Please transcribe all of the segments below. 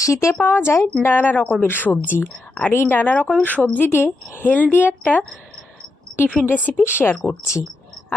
শীতে পাওয়া যায় নানা রকমের সবজি। আর এই নানা রকমের সবজি দিয়ে হেলদি একটা টিফিন রেসিপি শেয়ার করছি।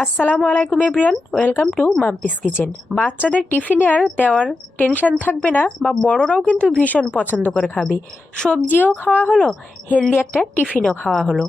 আসসালামু আলাইকুম everyone welcome to Mampi's kitchen বাচ্চাদের টিফিনে আর দেওয়ার টেনশন থাকবে না বা বড়রাও কিন্তু ভীষণ পছন্দ করে খাবে। সবজিও খাওয়া হলো হেলদি একটা টিফিনও খাওয়া হলো।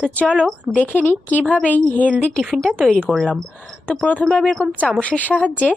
তো চলো দেখে নিই কীভাবে এই হেলদি টিফিনটা তৈরি করলাম। তো প্রথমে আমি এরকম চামচের সাহায্যে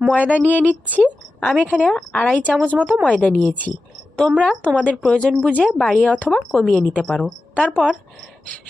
ময়দা নিয়ে নিচ্ছি। আমি এখানে আড়াই চামচ মতো ময়দা নিয়েছি। তোমরা তোমাদের প্রয়োজন বুঝে বাড়িয়ে অথবা কমিয়ে নিতে পারো। তারপর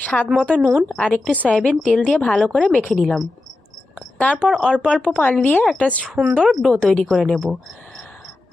স্বাদ মতো নুন আর একটু সয়াবিন তেল দিয়ে ভালো করে মেখে নিলাম। তারপর অল্প অল্প পানি দিয়ে একটা সুন্দর ডো তৈরি করে নেব।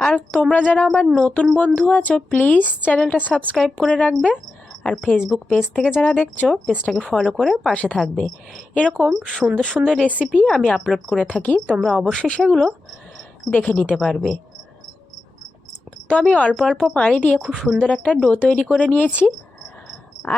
আর তোমরা যারা আমার নতুন বন্ধু আছো প্লিজ চ্যানেলটা সাবস্ক্রাইব করে রাখবে। আর ফেসবুক পেজ থেকে যারা দেখছ পেজটাকে ফলো করে পাশে থাকবে। এরকম সুন্দর সুন্দর রেসিপি আমি আপলোড করে থাকি, তোমরা অবশ্যই সেগুলো দেখে নিতে পারবে। তো আমি অল্প অল্প পানি দিয়ে খুব সুন্দর একটা ডো তৈরি করে নিয়েছি।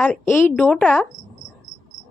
আর এই ডোটা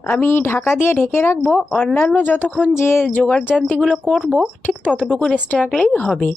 আমি ঢাকা দিয়ে ঢেকে রাখব। অন্যান্য যতক্ষণ যে জোগাড় জান্তিগুলো করব, ঠিক ততটুকু রেস্টে রাখলেই হবে।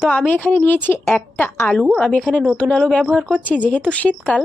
তো আমি এখানে নিয়েছি একটা আলু। আমি এখানে নতুন আলু ব্যবহার করছি, যেহেতু শীতকাল।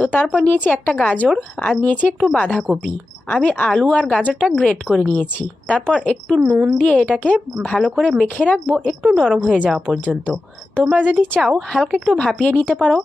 তো তারপর নিয়েছি একটা গাজর আর নিয়েছি একটু বাঁধাকপি। আমি আলু আর গাজরটা গ্রেট করে নিয়েছি। তারপর একটু নুন দিয়ে এটাকে ভালো করে মেখে রাখব একটু নরম হয়ে যাওয়া পর্যন্ত। তোমরা যদি চাও হালকা একটু ভাপিয়ে নিতে পারো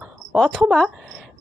অথবা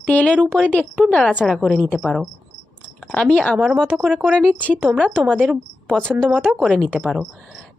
তেলের উপরে দিয়ে একটু নাড়াচাড়া করে নিতে পারো। আমি আমার মতো করে করে নিচ্ছি, তোমরা তোমাদের পছন্দ মতো করে নিতে পারো।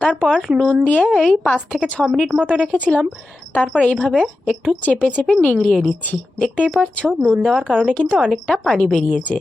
তারপর নুন দিয়ে এই পাঁচ থেকে ছ মিনিট মতো রেখেছিলাম। তারপর এইভাবে একটু চেপে চেপে নিংড়িয়ে নিচ্ছি। দেখতেই পাচ্ছ, নুন দেওয়ার কারণে কিন্তু অনেকটা পানি বেরিয়েছে।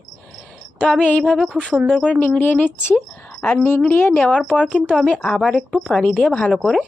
তো আমি এইভাবে খুব সুন্দর করে নিংড়িয়ে নিচ্ছি আর নিংড়িয়ে নেওয়ার পর কিন্তু আমি আবার একটু পানি দিয়ে ভালো করে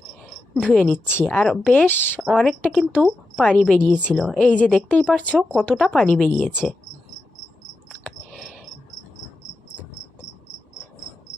ধুয়ে নিচ্ছি। আর বেশ অনেকটা কিন্তু পানি বেরিয়েছিল। এই যে দেখতেই পারছ কতটা পানি বেরিয়েছে।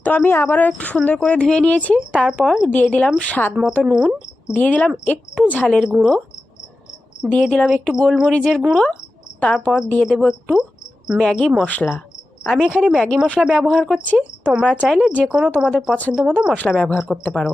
তো আমি আবারও একটু সুন্দর করে ধুয়ে নিয়েছি। তারপর দিয়ে দিলাম স্বাদ মতো নুন, দিয়ে দিলাম একটু ঝালের গুঁড়ো, দিয়ে দিলাম একটু গোলমরিচের গুঁড়ো, তারপর দিয়ে দেবো একটু ম্যাগি মশলা। আমি এখানে ম্যাগি মশলা ব্যবহার করছি, তোমরা চাইলে যে কোনো তোমাদের পছন্দ মতো মশলা ব্যবহার করতে পারো।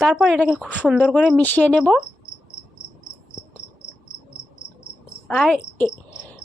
তারপর এটাকে খুব সুন্দর করে মিশিয়ে নেব। আর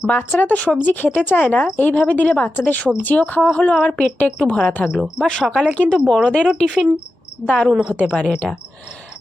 বাচ্চারা তো সবজি খেতে চায় না, এইভাবে দিলে বাচ্চাদের সবজিও খাওয়া হলো, আমার পেটটা একটু ভরা থাকল। বা সকালে কিন্তু বড়দেরও টিফিন দারুণ হতে পারে এটা।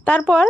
তারপর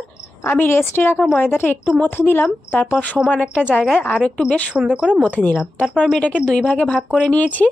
আমি রেস্টে রাখা ময়দাটা একটু মথে নিলাম, তারপর সমান একটা জায়গায় আরও একটু বেশ সুন্দর করে মথে নিলাম। তারপর আমি এটাকে দুই ভাগে ভাগ করে নিয়েছি।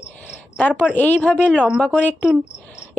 তারপর এইভাবে লম্বা করে একটু,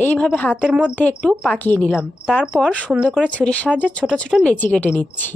এইভাবে হাতের মধ্যে একটু পাকিয়ে নিলাম। তারপর সুন্দর করে ছুরির সাহায্যে ছোট ছোট লেচি কেটে নিচ্ছি।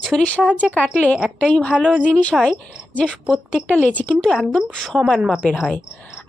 ছুরির সাহায্যে কাটলে একটাই ভালো জিনিস হয় যে প্রত্যেকটা লেচি কিন্তু একদম সমান মাপের হয়।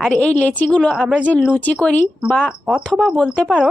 আর এই লেচিগুলো আমরা যে লুচি করি বা অথবা বলতে পারো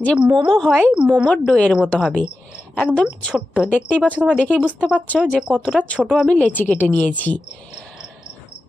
যে মোমো হয়, মোমোর ডোয়ের মতো হবে। একদম ছোট্ট। দেখতেই পাচ্ছ, তোমরা দেখেই বুঝতে পারছ যে কতটা ছোট আমি লেচি কেটে নিয়েছি।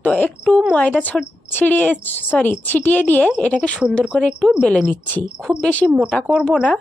তো একটু ময়দা ছিঁড়িয়ে, সরি, ছিটিয়ে দিয়ে এটাকে সুন্দর করে একটু বেলে নিচ্ছি। খুব বেশি মোটা করব না,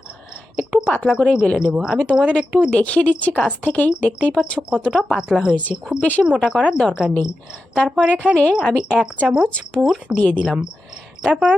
একটু পাতলা করেই বেলে নেব। আমি তোমাদের একটু দেখিয়ে দিচ্ছি কাছ থেকেই, দেখতেই পাচ্ছ কতটা পাতলা হয়েছে। খুব বেশি মোটা করার দরকার নেই। তারপর এখানে আমি এক চামচ পুর দিয়ে দিলাম। তারপর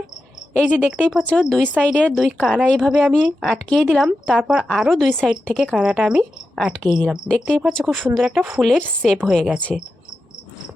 এই যে দেখতেই পাচ্ছ, দুই সাইডের দুই কানা এইভাবে আমি আটকিয়ে দিলাম, তারপর আরও দুই সাইড থেকে কানাটা আমি আটকিয়ে দিলাম। দেখতেই পাচ্ছ খুব সুন্দর একটা ফুলের শেপ হয়ে গেছে।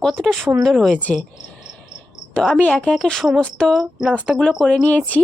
কতটা সুন্দর হয়েছে। তো আমি একে একে সমস্ত নাস্তাগুলো করে নিয়েছি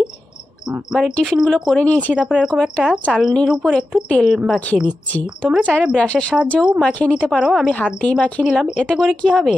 মানে টিফিনগুলো করে নিয়েছি, তারপর এরকম একটা চালনির উপর একটু তেল মাখিয়ে নিচ্ছি। তোমরা চাইলে ব্রাশের সাহায্যেও মাখিয়ে নিতে পারো, আমি হাত দিয়েই মাখিয়ে নিলাম। এতে করে কি হবে?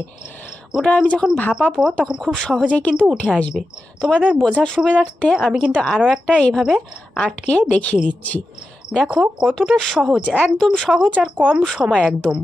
ওটা আমি যখন ভাপাবো, তখন খুব সহজেই কিন্তু উঠে আসবে। তোমাদের বোঝার সুবিধার্থে আমি কিন্তু আরও একটা এইভাবে আটকিয়ে দেখিয়ে দিচ্ছি। দেখো কতটা সহজ, একদম সহজ আর কম সময় একদম।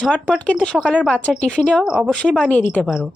ঝটপট কিন্তু সকালের বাচ্চার টিফিনেও অবশ্যই বানিয়ে দিতে পারো।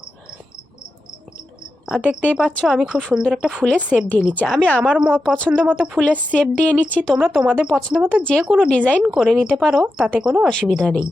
আর দেখতেই পাচ্ছ আমি খুব সুন্দর একটা ফুলের শেপ দিয়ে নিচ্ছি। আমি আমার পছন্দ মতো ফুলের শেপ দিয়ে নিচ্ছি। তোমরা তোমাদের পছন্দ মতো যে কোনো ডিজাইন করে নিতে পারো, তাতে কোনো অসুবিধা নেই।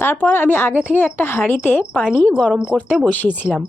তারপর আমি আগে থেকে একটা হাঁড়িতে পানি গরম করতে বসিয়েছিলাম।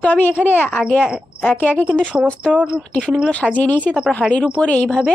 তো আমি এখানে আগে, একে একে কিন্তু সমস্ত টিফিনগুলো সাজিয়ে নিয়েছি। তারপর হাঁড়ির উপরে এইভাবে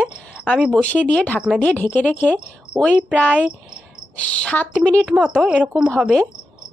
আমি বসিয়ে দিয়ে ঢাকনা দিয়ে ঢেকে রেখে ওই প্রায় সাত মিনিট মতো এরকম হবে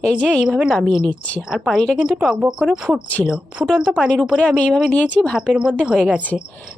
এই যে এইভাবে নামিয়ে নিচ্ছি। আর পানিটা কিন্তু টকবক করে ফুটছিল। ফুটন্ত পানির উপরে আমি এইভাবে দিয়েছি, ভাপের মধ্যে হয়ে গেছে।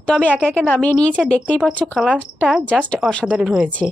তো আমি একে একে নামিয়ে নিয়েছি। দেখতেই পাচ্ছ কালারটা জাস্ট অসাধারণ হয়েছে।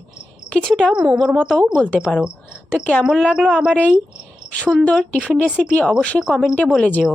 কিছুটা মোমোর মতোও বলতে পারো। তো কেমন লাগল আমার এই সুন্দর টিফিন রেসিপি অবশ্যই কমেন্টে বলে যেও।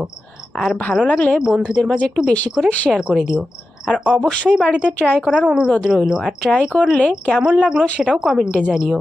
আর ভালো লাগলে বন্ধুদের মাঝে একটু বেশি করে শেয়ার করে দিও। আর অবশ্যই বাড়িতে ট্রাই করার অনুরোধ রইল। আর ট্রাই করলে কেমন লাগল সেটাও কমেন্টে জানিও।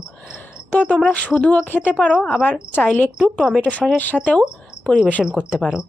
তো তোমরা শুধুও খেতে পারো, আবার চাইলে একটু টমেটো সসের সাথেও পরিবেশন করতে পারো।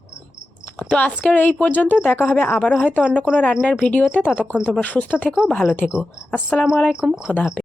তো আজকের এই পর্যন্ত দেখা হবে আবারও হয়তো অন্য কোনো রান্নার ভিডিওতে। ততক্ষণ তোমরা সুস্থ থেকো, ভালো থেকো। আসসালামু আলাইকুম, খোদা হাফেজ।